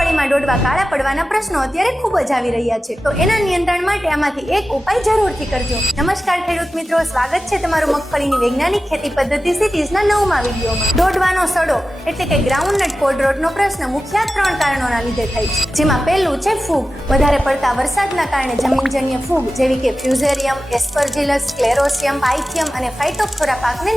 મગફળીમાં ડોડવા કાળા પડવાના પ્રશ્નો અત્યારે ખૂબ જ આવી રહ્યા છે. તો એના નિયંત્રણ માટે આમાંથી એક ઉપાય જરૂરથી કરજો. નમસ્કાર, ખેડૂત મિત્રો. સ્વાગત છે તમારું મગફળીની વૈજ્ઞાનિક ખેતી પદ્ધતિ સિટીઝના નવમાં વિડીયોમાં. ડોડવાનો સડો એટલે કે ગ્રાઉન્ડનટ કોડ રોડનો પ્રશ્ન મુખ્ય ત્રણ કારણોના લીધે થાય છે. જેમાં પહેલું છે ફૂગ. વધારે પડતા વરસાદના કારણે જમીનજન્ય ફૂગ જેવી કે ફ્યુઝેરિયમ એસ્પરજિલસ ક્લેરોસિયમ પાઇથિયમ અને ફાઇટોફોરા પાકને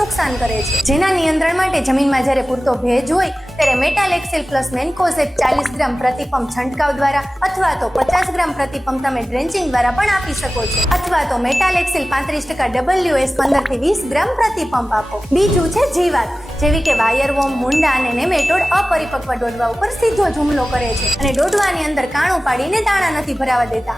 નુકસાન કરે છે. જેના નિયંત્રણ માટે જમીનમાં જ્યારે પૂરતો ભેજ હોય, ત્યારે મેટાલેક્સિલ પ્લસ મેન્કોઝેબ ચાલીસ ગ્રામ પ્રતિ પંપ છંટકાવ દ્વારા અથવા તો પચાસ ગ્રામ પ્રતિ પંપ તમે ડ્રેન્ચિંગ દ્વારા પણ આપી શકો છો. અથવા તો મેટાલેક્સિલ પાંત્રીસ ટકા ડબલ્યુએસ પંદરથી વીસ ગ્રામ પ્રતિ પંપ આપો. બીજું છે જીવાત. જેવી કે વાયરવોમ મુંડા અને નેમેટોડ અપરિપક્વ ડોડવા ઉપર સીધો હુમલો કરે છે અને ડોડવાની અંદર કાણું પાડીને દાણા નથી ભરાવા દેતા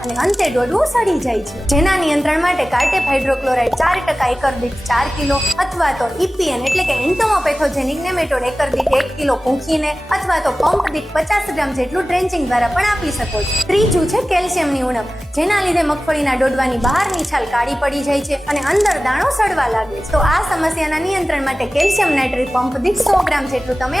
અને અંતે ડોડવું સડી જાય છે. જેના નિયંત્રણ માટે કાર્ટેપ હાઇડ્રોક્લોરાઇડ ચાર ટકા એકર દીઠ ચાર કિલો અથવા તો ઇપીએન એટલે કે એન્ટોમોપેથોજેનિક નેમેટોડ એકર દીઠ એક કિલો ભૂંખીને અથવા તો પંપ દીઠ પચાસ ગ્રામ જેટલું ડ્રેન્ચિંગ દ્વારા પણ આપી શકો છો. ત્રીજું છે કેલ્શિયમની ઉણપ. જેના લીધે મગફળીના ડોડવાની બહારની છાલ કાળી પડી જાય છે અને અંદર દાણો સડવા લાગે છે. તો આ સમસ્યાના નિયંત્રણ માટે કેલ્શિયમ નાઇટ્રેટ પંપ દીઠ સો ગ્રામ જેટલું તમે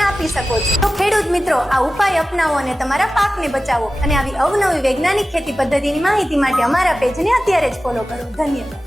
આપી શકો છો. તો ખેડૂત મિત્રો, આ ઉપાય અપનાવો અને તમારા પાકને બચાવો અને આવી અવનવી વૈજ્ઞાનિક ખેતી પદ્ધતિની માહિતી માટે અમારા પેજને અત્યારે જ ફોલો કરો. ધન્યવાદ.